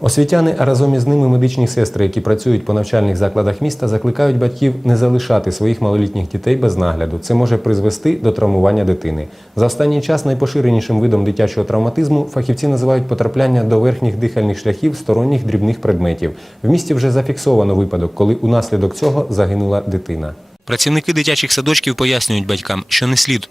Освітяни, а разом із ними медичні сестри, які працюють по навчальних закладах міста, закликають батьків не залишати своїх малолітніх дітей без нагляду. Це може призвести до травмування дитини. За останній час найпоширенішим видом дитячого травматизму фахівці називають потрапляння до верхніх дихальних шляхів сторонніх дрібних предметів. В місті вже зафіксовано випадок, коли унаслідок цього загинула дитина. Працівники дитячих садочків пояснюють батькам, що не слід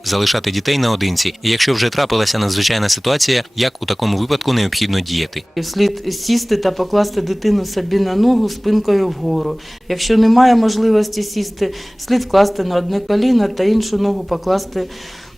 залишати дітей наодинці, і якщо вже трапилася надзвичайна ситуація, як у такому випадку необхідно діяти. Слід сісти та покласти дитину собі на ногу спинкою вгору. Якщо немає можливості сісти, слід вкласти на одне коліно та іншу ногу покласти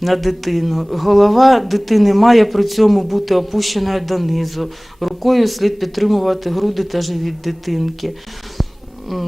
на дитину. Голова дитини має при цьому бути опущеною донизу. Рукою слід підтримувати груди та живіт дитинки.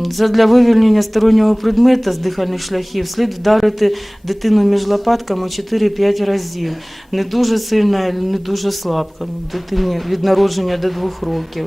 Задля вивільнення стороннього предмета з дихальних шляхів слід вдарити дитину між лопатками 4-5 разів. Не дуже сильно, не дуже слабко. Дитині від народження до 2 років.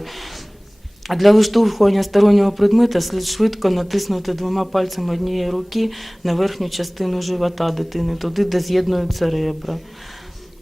А для виштовхування стороннього предмета слід швидко натиснути двома пальцями однієї руки на верхню частину живота дитини, туди, де з'єднуються ребра.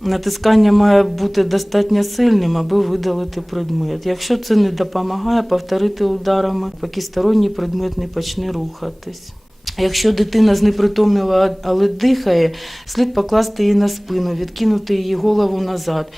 Натискання має бути достатньо сильним, аби видалити предмет. Якщо це не допомагає, повторити ударами, поки сторонній предмет не почне рухатись. Якщо дитина знепритомнила, але дихає, слід покласти її на спину, відкинути її голову назад,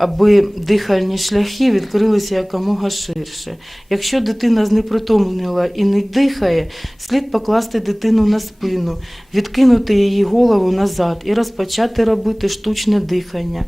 аби дихальні шляхи відкрилися якомога ширше. Якщо дитина знепритомнила і не дихає, слід покласти дитину на спину, відкинути її голову назад і розпочати робити штучне дихання.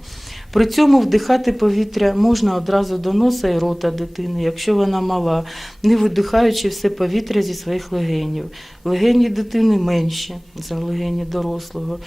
При цьому вдихати повітря можна одразу до носа і рота дитини, якщо вона мала, не видихаючи все повітря зі своїх легенів. Легені дитини менші за легені дорослого.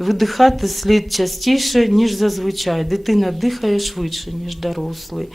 Видихати слід частіше, ніж зазвичай. Дитина дихає швидше, ніж дорослий.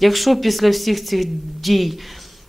Якщо після всіх цих дій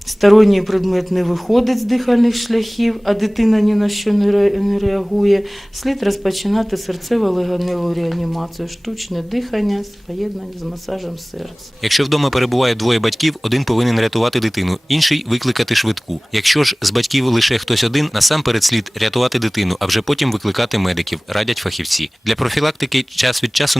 сторонній предмет не виходить з дихальних шляхів, а дитина ні на що не реагує, слід розпочинати серцево-легеневу реанімацію, штучне дихання, поєднання з масажем серця. Якщо вдома перебуває двоє батьків, один повинен рятувати дитину, інший викликати швидку. Якщо ж з батьків лише хтось один, насамперед слід рятувати дитину, а вже потім викликати медиків, радять фахівці. Для профілактики час від часу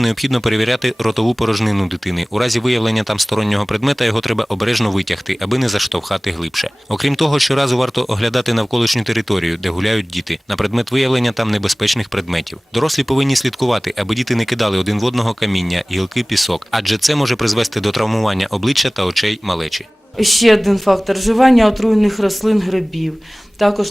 необхідно перевіряти ротову порожнину дитини. У разі виявлення там стороннього предмета його треба обережно витягти, аби не заштовхати глибше. Окрім того, щоразу варто оглядати навколишню територію, де гуляють діти, на предмет виявлення там небезпечних предметів. Дорослі повинні слідкувати, аби діти не кидали один в одного каміння, гілки, пісок, адже це може призвести до травмування обличчя та очей малечі. Ще один фактор вживання отруйних рослин грибів. Також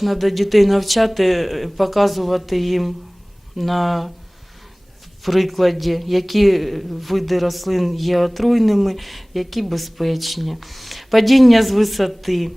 треба дітей навчати, е, показувати їм на прикладі, які види рослин є отруйними, які безпечні. Падіння з висоти.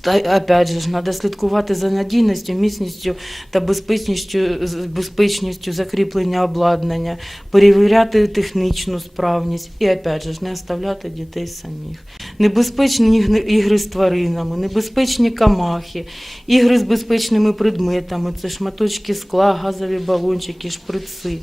Та опять же треба слідкувати за надійністю, міцністю та безпечністю, безпечністю закріплення обладнання, перевіряти технічну справність і опять же не оставляти дітей самих. Небезпечні ігри з тваринами, небезпечні камахи, ігри з безпечними предметами, це шматочки скла, газові балончики, шприци.